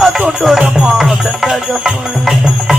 个做着的 to the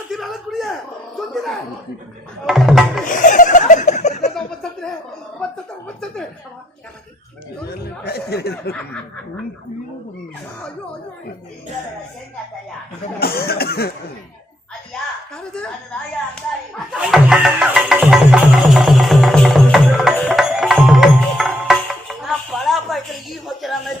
பலாப்பழத்துல ஈ மொக்கிற மாதிரி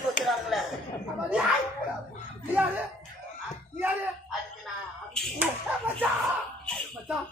மச்சான்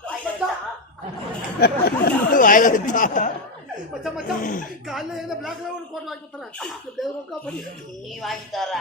வாயில வச்சா மச்சான் மச்சான். காலைல என்ன பிளாக்ல ஒரு கோட் வாங்கி கொடுத்துறேன். எப்படியாவது ரொக்கா பண்ணி நீ வாங்கி தர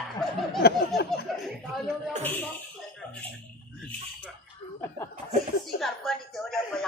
ஒரு வியாபாரம் தான். கற்பாண்டி தேவடா போய்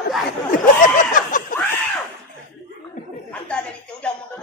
அத்தாதடி தேவடா முண்டை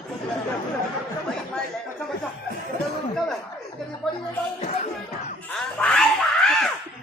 பயமா இல்லை மச்சான் மச்சான் எப்படியாவது ரொக்காவை. எனக்கு படி வேண்டாம் எனக்கு படி.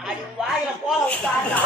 அடி வாயில போல விட்டாடா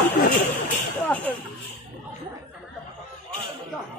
மச்சான்,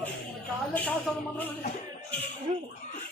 காலைல காசு வாங்க மாட்டேன்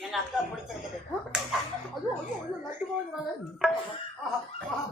எங்க அக்கா பிடிச்சிருக்குது ஐயோ ஐயோ ஐயோ நட்டு போவாங்க ஆஹா ஆஹா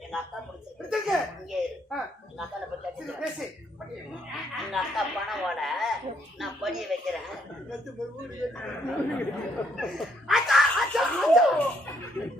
எங்க அக்கா பிடிச்சிருக்கு இங்கே எங்க அக்கால போய் பேசி எங்க அக்கா பணம் ஓட நான் படிய வைக்கிறேன்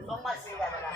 சும்மா செய்யாதடா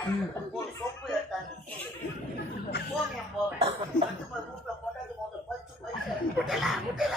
ஒரு சொப்பு எடுத்தாங்க போவேன் வந்து போய் மூக்கில் போட்டாது முதல்ல பறிச்சு பறிச்சு முட்டல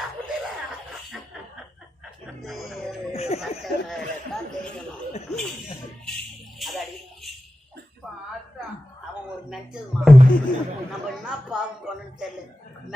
இது கஷ்டம் தெரியணும்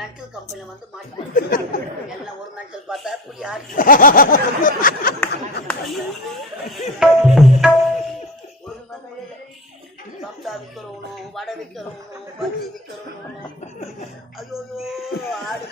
மென்டல் கம்பெனில வந்து மாட்டி எல்லாம் ஒரு மென்டல் பார்த்தா இப்படி ஒரு சம்சா விற்கிறவனும் வடை விற்கிறவனும் பஜ்ஜி விற்கிறவனும் ஐயோ ஆடு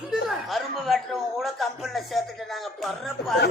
முடியல கரும்பு வெட்டுறவங்க கூட கம்பெனில சேர்த்துட்டு நாங்க படுற பாரு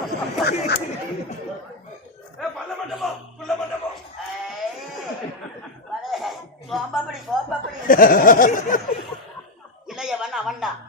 இளையவன் அவன்தான்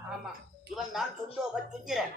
இவன் தான் துண்டோக சுத்திரன்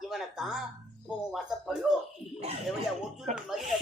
இவனை தான் இப்போ வசப்படுத்தும். எவ்வளோ மகிழ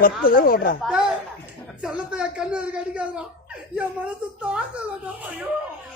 மொத்தமே ஓடுறான். செல்லத்தை என் கண்ணு மனசு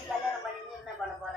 கல்யாணம் பண்ணி என்ன பண்ண போற?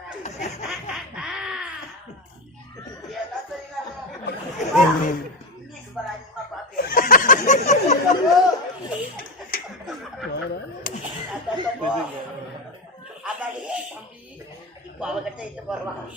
ஏதா தெரியுதா? இங்கிலீஷ் படம் அதிகமா அவகிட்ட இட்டு போடுறான்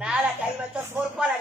மேல கை வச்ச சோர்பால்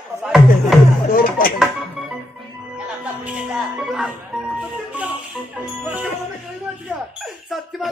சத்தியமா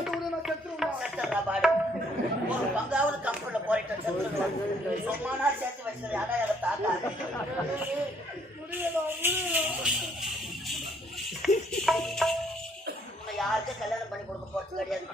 யாருக்கும் கல்யாணம் பண்ணி கொடுக்க போறது கிடையாது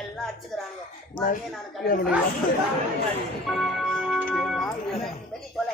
எல்லாம் அடிச்சுக்கிறாங்க வாயே நான் கல்யாணம் பண்ணி- தொலை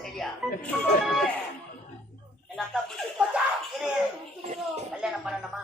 சரியா என் அக்கா பிடிச்சிருக்கா கல்யாணம் பண்ணணுமா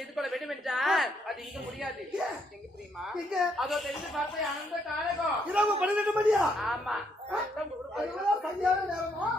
செய்து கொள்ள வேண்டும் என்றால் அது இங்க முடியாது. எங்க தெரியுமா? அதோ தெரிந்து பார்த்த அனந்த காலகம் இரவு பன்னிரெண்டு மணியா? ஆமா. சரியான நேரமா?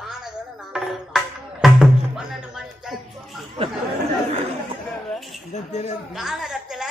காணதுன்னு நான் சொல்லணும் பன்னெண்டு மணி. கானகத்துல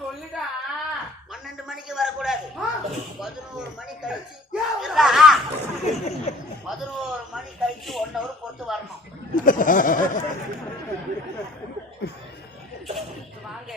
சொல்லுடா. பன்னெண்டு மணிக்கு வரக்கூடாது. பதினோரு மணி கழிச்சு பதினோரு மணி கழிச்சு ஒன் ஹவர் பொறுத்து வரணும் வாங்க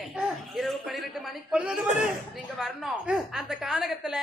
இரவு பன்னிரெண்டு மணிக்கு பன்னிரெண்டு மணி நீங்க வரணும் அந்த கானகத்துல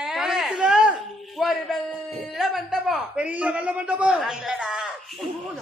ஒரு வெள்ள மண்டபம் பெரிய வெள்ள மண்டபம் இல்லடா ஈச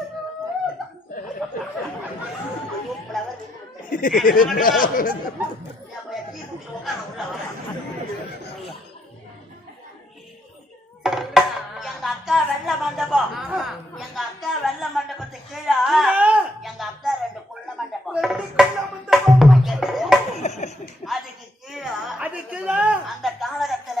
அந்த காலகட்டத்துல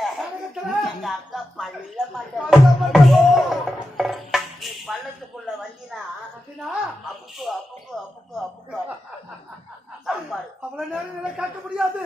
எங்க அக்கா மண்டபம் நீ பள்ளத்துக்குள்ள வந்தினா அப்புக்கு அப்புக்கு அப்புக்கு அப்புக்கு சாப்பாடு அவ்வளவு நேரம் நிலை காட்ட முடியாது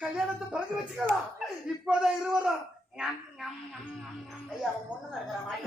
கல்யாணத்தை பிறகு வச்சுக்கலாம் இப்போதான் இருவரும் ஐயா. அவன் இருக்கிற மாதிரி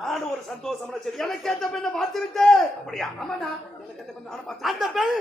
நானும் ஒரு சந்தோஷமான செய்தி எனக்கு ஏத்த பெண்ணை பார்த்து விட்டு அப்படியா ஆமாண்ணா எனக்கு அந்த பெண் நானும் பார்த்தேன். அந்த பெண்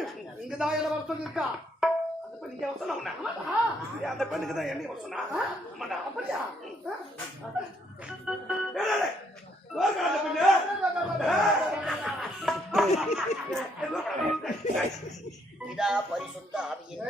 இங்கதான் என்ன வர சொல்லியிருக்கா அந்த பெண் இங்க வர சொன்னா அந்த பெண்ணுக்கு தான் என்னைய வர சொன்னா ஆமாடா அப்படியா அந்த பெண்ணு. இதா பரிசுத்த ஆவியின்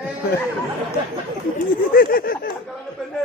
அந்த பெண்ணு.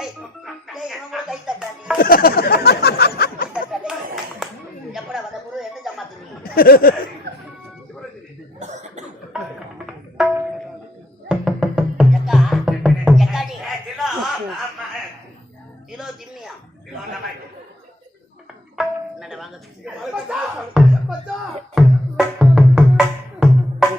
ஏய், ஏய், ஏய்,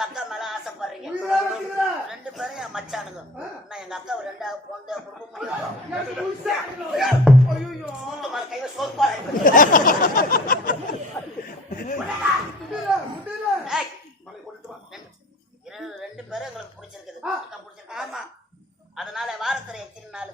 எங்க அக்கா மேல ஆசைப்படுறீங்க. ரெண்டு பேரும் என் மச்சானுங்க. நான் எங்க அக்காவை ரெண்டாவது பொண்ணு கொடுக்க முடியும். ஏய், ரெண்டு- பேரும் எங்களுக்கு பிடிச்சிருக்குது. அக்கா ஆமா. அதனால வாரத்துல எத்தனை நாள்?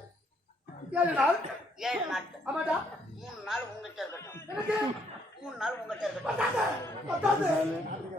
ஏழு நாள். ஏழு நாட்கள் ஆமாடா. மூணு நாள் உங்ககிட்ட இருக்கட்டும். மூணு நாள் உங்ககிட்ட இருக்கட்டும்.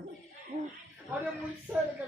பத்தாது அப்படியே முழுசா எனக்கு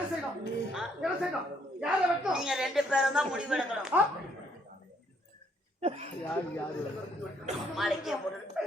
கிடைக்கணும் நான் என்ன செய்யணும் என்ன செய்யணும் யாரை வெட்டும்? நீங்க ரெண்டு பேரும் தான்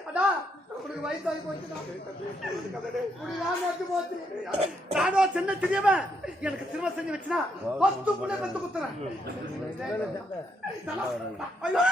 அடா வயசாகி போச்சுடா போச்சு? நானும் சின்ன சிறியவன். எனக்கு திரும்ப செஞ்சு வச்சுனா பத்து புள்ள பெத்து குத்துறேன். ஐயோ!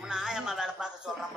உன்னை ஆயம்மா வேலை பார்க்க சொல்றான்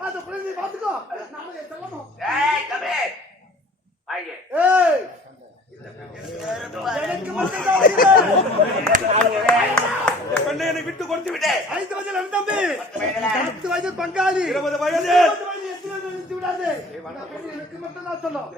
அந்த பிள்ளை நீ பாத்துக்கோ நாம செல்லணும் ஏய், தம்பி. எனக்கு விட்டு கொடுத்து விடு. ஐந்து வயது ரெண்டு தம்பி. பத்து வயது பங்காளி. இருபது வயது. எனக்கு மட்டும் தான் சொல்லும்.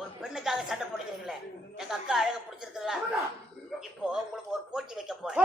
ஒரு பெண்ணுக்காக சண்டை போட்டுக்கிறீங்களே. எங்க அக்கா அழக பிடிச்சிருக்குல்ல. இப்போ உங்களுக்கு ஒரு போட்டி வைக்க போறேன்.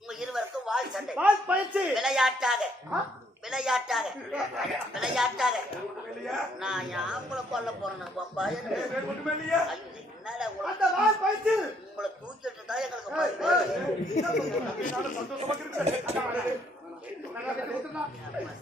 உங்க இருவருக்கும் வால் சண்டை. விளையாட்டாக? விளையாட்டாக விளையாட்டாக நான் ஆம்பளை கொல்ல போறேன் பப்பா. என்னடா உங்களை தூக்கிட்டு தான் எங்களுக்கு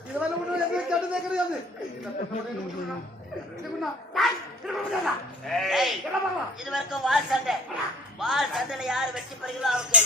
இதுவரை ஒன்றும் எதுவும் கேட்டதே கிடையாது இந்த பெண்ணோட இது பண்ணுறா. இது பண்ணா. டேய், இது பண்ணாதா? ஏய், என்ன பண்ணலாம்? இது வரைக்கும் வால் சண்டை. வால் சண்டையில யாரு வெற்றி பெறுகிறோ அவருக்கு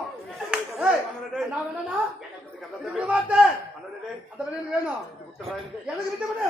தான் நான் வேணானா? விட மாட்டேன். அந்த வேலை எனக்கு வேணும். எனக்கு விட்டு விடு.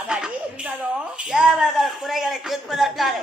அதாடி இருந்தாலும் தேவர்கள் குறைகளை தீர்ப்பதற்காக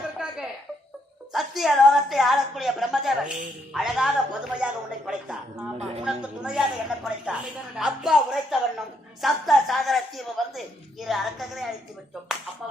சத்திய லோகத்தை ஆளக்கூடிய பிரம்மதேவன் அழகாக பொதுமையாக உன்னை படைத்தார். உனக்கு துணையாக என்னை படைத்தார். அப்பா உரைத்த வண்ணம் சப்த சாகர தீவு வந்து இரு அரக்கங்களை அழித்து விட்டோம் அப்பா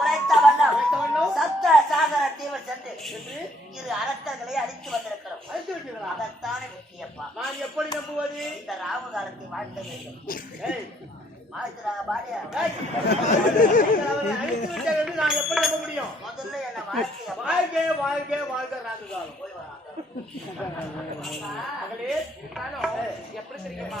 எப்படி தெரியுமா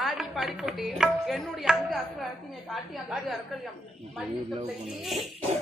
ஆடி பாடிக்கொண்டு என்னுடைய அங்கு அசுர அரசினை காட்டி அந்த செய்து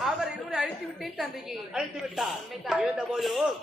அவர் இருவரை அழித்து விட்டேன் தந்தையே அழைத்து விட்டார். இருந்த போதும்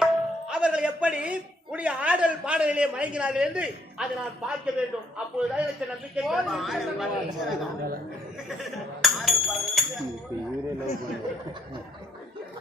அவர்கள் எப்படி உடைய ஆடல் பாடலிலே மயங்கினார்கள் என்று அதை நான் பார்க்க வேண்டும் அப்பொழுதுதான் எனக்கு நம்பிக்கை. ஆடல் பாடல் சிறந்தம். ஆடல் பாடல்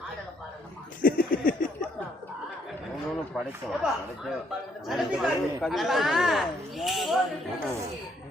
ஆடல் பாடலமா அம்மா,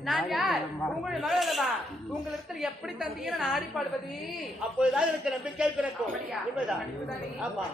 நான் யார்? உங்களுடைய மகளவா எப்படி தந்தையை நான் ஆடி பாடுவது அப்பொழுதுதான் எனக்கு நம்பிக்கை பிறக்கும்? உண்மைதான்? ஆமா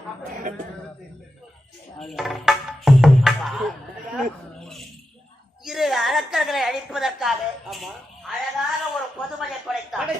இரு அரக்கர்களை அழிப்பதற்காக ஆமா. அழகாக ஒரு பொதுமையை படைத்தார்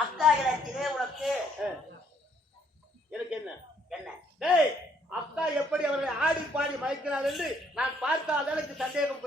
அக்கா இடத்திலே உனக்கு எனக்கு என்ன? என்ன? டேய் அக்கா எப்படி அவர்களை ஆடி பாடி மயக்கிறார் என்று நான் பார்த்தால் எனக்கு சந்தேகம்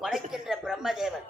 படைக்கின்ற பிரம்மதேவன்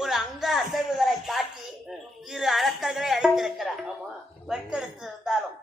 ஒரு அங்க அசைவுகளை காட்டி இரு அரக்கர்களை அழித்திருக்கிறார் பெற்றெடுத்து இருந்தாலும்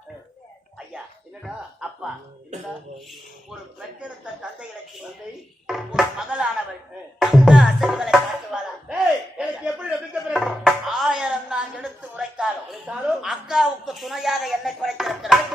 ஐயா என்னடா? அப்பா ஒரு பெற்றெடுத்த தந்தை இடத்தில் தந்தை? ஒரு மகளானவள் அங்க அசைவுகளை காட்டுவாளா? டேய் எனக்கு எப்படி நம்பிக்கை பிறக்கும் ஆயிரம் நான் எடுத்து உரைத்தாலும் அக்காவுக்கு துணையாக என்னை படைத்திருக்கிறார்.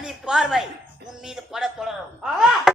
உனக்கு தலையேறி